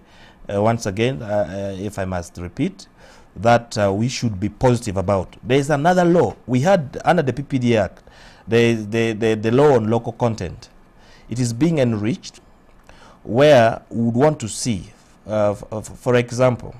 Uh, once again, uh, uh, if I must repeat, that uh, we should be positive about. There is another law we had under the PPD Act, the, the, the, the law on local content. It is being enriched where we would want to see, uh, for example,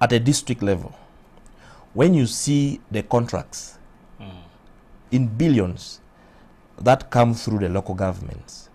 at a district level, when you see the contracts in billions that come through the local governments,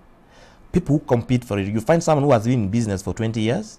people who compete for it, you find someone who has been in business for 20 years,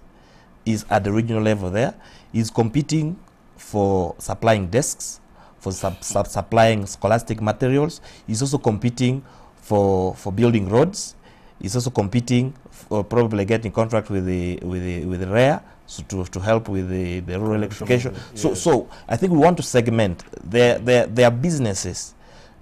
is at the regional level there, is competing for supplying desks, for sub, sub, supplying scholastic materials, is also competing for, for building roads, is also competing for probably getting contract with the with the with the RARE so to, to help with the, the rural electrification. So yes. so I think we want to segment their their, their businesses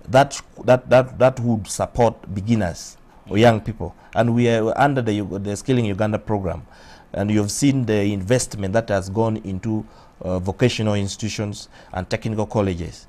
that that that that would support beginners or young people. And we are under the the Skilling Uganda program, and you've seen the investment that has gone into uh, vocational institutions and technical colleges,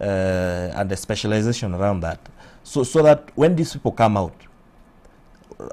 uh, and the specialization around that. So so that when these people come out,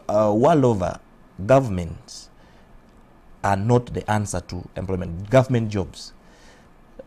uh, world over, governments are not the answer to employment. Government jobs.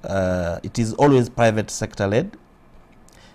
Uh, it is always private sector led,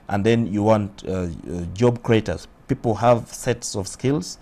and then you want uh, uh, job creators. People have sets of skills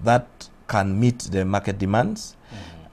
that can meet the market demands,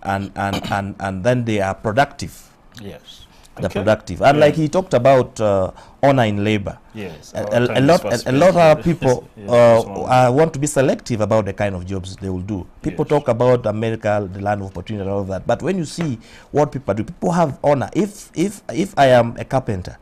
and, and, and, and then they are productive. Yes. They're Okay. productive. And Yeah. like he talked about uh, honor in labor. Yes. A, a- a lot, a, a lot of people uh, uh, want to be selective about the kind of jobs they will do. People Yes. talk about America, the land of opportunity, and all of that. But when you see what people do, people have honor. If if if I am a carpenter,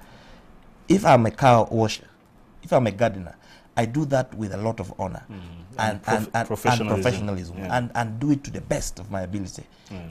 if I'm a car washer, if I'm a gardener, I do that with a lot of honor and, And and, prof- and, professionalism. professionalism Yeah. and, and do it to the best of my ability.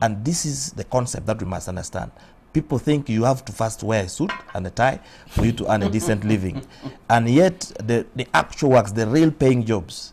And this is the concept that we must understand. People think you have to first wear a suit and a tie for you to earn a decent living. And yet, the, the actual works, the real paying jobs,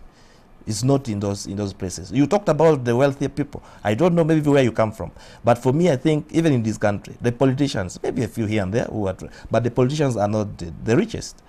is not in those in those places. You talked about the wealthier people. I don't know maybe where you come from, but for me, I think even in this country, the politicians, maybe a few here and there, who are, but the politicians are not the, the richest.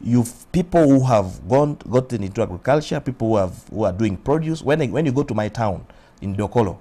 You've people who have gone gotten into agriculture, people who have who are doing produce. When I, when you go to my town in Dokolo,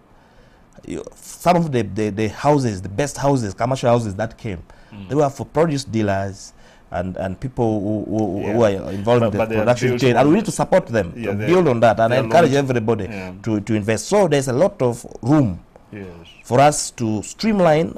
some of the, the, the houses, the best houses, commercial houses that came, they were for produce dealers and, and people who, who, who are involved But- in the but they are production chain. And we need to support them, Yeah, to build on that, and encourage launched- everybody Yeah. to, to invest. So there's a lot of room Yes. for us to streamline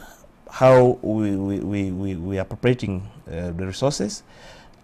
how we, we, we, we, we are appropriating uh, the resources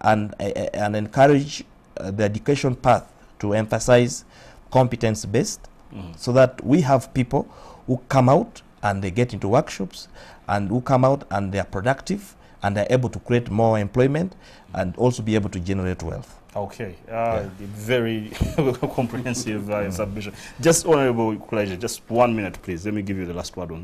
and, uh, and encourage uh, the education path to emphasize competence based Mhm. so that we have people who come out and they get into workshops and who come out and they are productive and they're able to create more employment and also be able to generate wealth. Okay, uh, very comprehensive uh, submission. Just Honorable Kulayigye, just one minute, please. Let me give you the last word on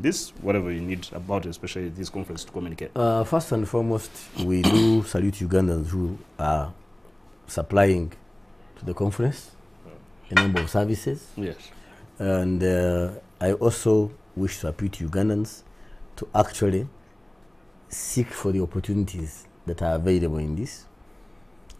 this, whatever you need about it, especially this conference to communicate. Uh, first and foremost, we do salute Ugandans who are supplying to the conference a number of services. Yes. And uh, I also wish to appeal to Ugandans to actually seek for the opportunities that are available in this.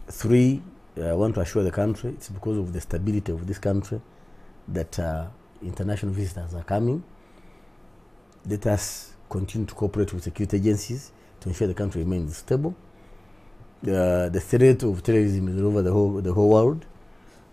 Three, uh, I want to assure the country it's because of the stability of this country that uh, international visitors are coming. Let us continue to cooperate with security agencies to ensure the country remains stable. Uh, the threat of terrorism is over the whole, the whole world.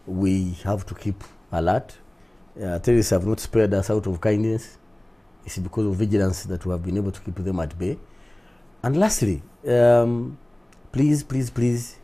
We have to keep alert. Uh, terrorists have not spared us out of kindness. It's because of vigilance that we have been able to keep them at bay. And lastly, um, please, please, please,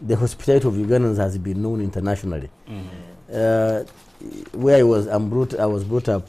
the hospitality of Ugandans has been known internationally. Uh, where I was, I'm brought, I was brought up.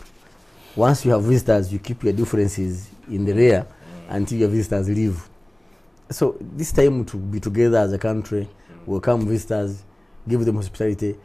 Once you have visitors, you keep your differences in the rear until your visitors leave. So this time to be together as a country, welcome visitors, give them hospitality,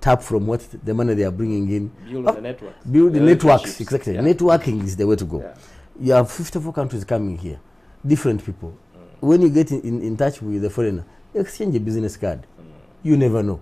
tap from what the money they are bringing in, Build Oh, the network. build the The networks. Exactly, Yeah. networking is the way to go. Yeah. You have 54 countries coming here, different people. Mm. When you get in, in, in touch with the foreigner, exchange a business card. Mm. You never know.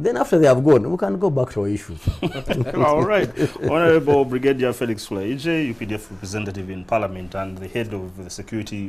Then after they have gone, we can go back to our issues. All right. Honorable Brigadier Felix Kulayigye, UPDF representative in Parliament and the head of the security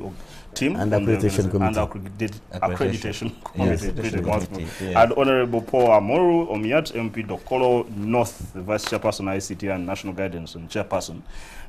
team And accreditation organiza- and committee. Accreditation. accreditation committee. pretty accreditation committee, yeah. And Honorable Paul Amoru Omiat, MP Dokolo North, the Vice Chairperson ICT and National Guidance and Chairperson.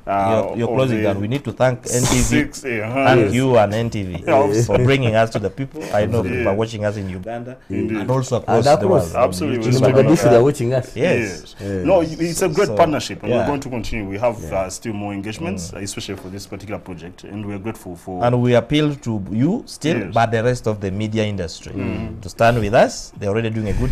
Uh, you're, you're closing that down. We need to thank NTV. Six, uh, Thank yes. you and NTV Yeah. for bringing us to the people. I know Yeah. people are watching us in Uganda Indeed. and also across And the world. Absolutely. In Mogadishu, are watching us. Yes. Yes. No, it's a great So, partnership, and yeah. we're going to continue. We have Yeah. uh, still more engagements, mm. especially for this particular project, and we're grateful for. And we appeal to you still, Yes. but the rest of the media industry mm. to stand with us. They're already doing a good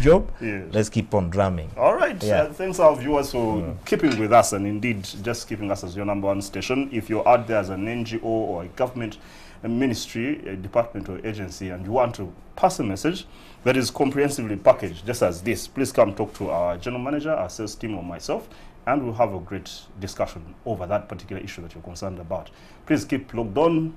job. Yes. Let's keep on drumming. All right. Yeah. Uh, thanks, our viewers, for keeping with us and indeed just keeping us as your number one station. If you're out there as an NGO or a government a ministry, a department or agency, and you want to pass a message that is comprehensively packaged, just as this, please come talk to our general manager, our sales team, or myself, and we'll have a great discussion over that particular issue that you're concerned about. Please keep logged on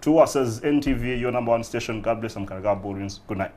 to us as NTV, your number one station. God bless and Karaga Good night.